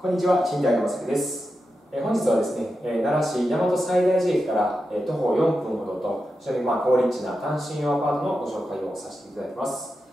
こんにちは、新谷山崎です。え本日はですね、え奈良市大和西大寺駅から、え徒歩4分ほどと、非常にまあ高立地な単身用アパートのご紹介をさせていただきます。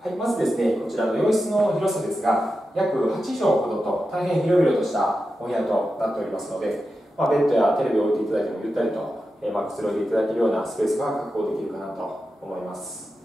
はい、まずですね、こちらの洋室の広さですが、約8畳ほどと大変広々としたお部屋となっておりますので、まあ、ベッドやテレビを置いていただいてもゆったりと、えまあ、くつろいでいただけるようなスペースが確保できるかなと思います。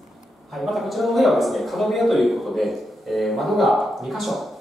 はい、またこちらのお部屋はですね、角部屋ということで、え窓が2箇所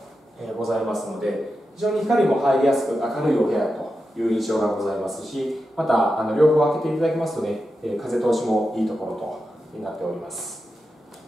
ございますので非常に光も入りやすく明るいお部屋という印象がございますしまたあの両方開けていただきますとね、えー風通しもいいところとなっております。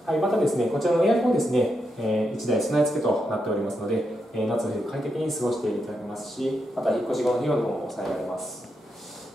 はい、またですねこちらのエアコンですね、え1台備え付けとなっておりますので、えー夏冬快適に過ごしていただけますしまた引っ越し後の費用の方も抑えられます。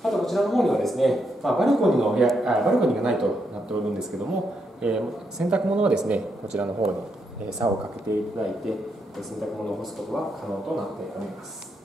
あとこちらの方にはですね、まあ、バルコニーの部屋あバルコニーがないとなっておるんですけども、えー洗濯物はですねこちらの方にえー竿をかけていただいて洗濯物を干すことが可能となっております。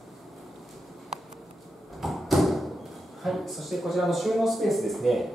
はいそしてこちらの収納スペースですね。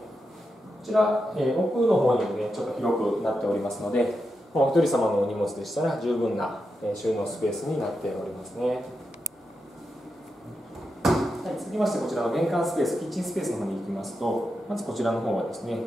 こちら、えー奥の方にもねちょっと広くなっておりますのでまあお一人様のお荷物でしたら十分な収納スペースになっておりますね。はい、続きましてこちらの玄関スペース、キッチンスペースの方に行きますと、まずこちらの方はですね、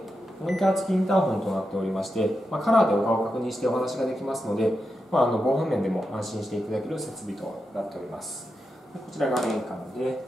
モニター付きインターホンとなっておりまして、まあ、カラーでお顔を確認してお話ができますので、まあ、あの防犯面でも安心していただける設備となっております。こちらが玄関で、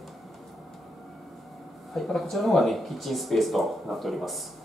はい、またこちらの方がね、キッチンスペースとなっております。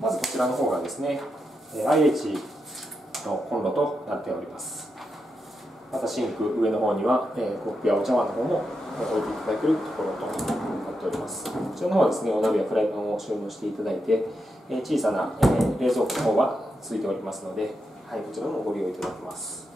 まずこちらの方がですね、え IH のコンロとなっております。またシンク上の方には、えーコップやお茶碗の方も置いていただけるところとなっております。こちらの方はですね、お鍋やフライパンを収納していただいて、えー小さな、えー冷蔵庫の方はついておりますので、はい、こちらもご利用いただけます。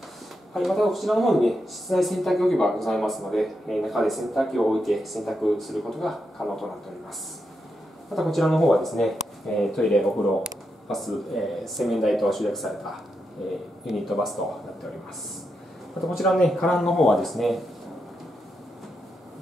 はい、またこちらの方にね、室内洗濯機置き場がございますので、え中で洗濯機を置いて洗濯することが可能となっております。またこちらの方はですね、えトイレ、お風呂、バス、え洗面台と集約された、えユニットバスとなっております。またこちらね、カランの方はですね、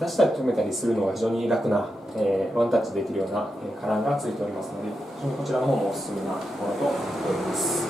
出したり止めたりするのが非常に楽な、えーワンタッチできるような、えーカランがついておりますので、非常にこちらの方もおすすめなものとなっております。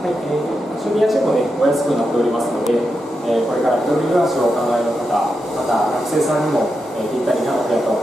はい、えー、収入家賃もね、お安くなっておりますので、えーこれから一人暮らしをお考えの方、また学生さんにも、えーぴったりなお部屋と。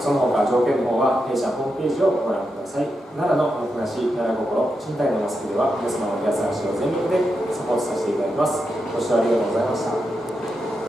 その他条件の方は弊社ホームページをご覧ください。奈良のおもてなし、奈良心、賃貸のマスクでは皆様のお客さんを全力でサポートさせていただきます。ご視聴ありがとうございました。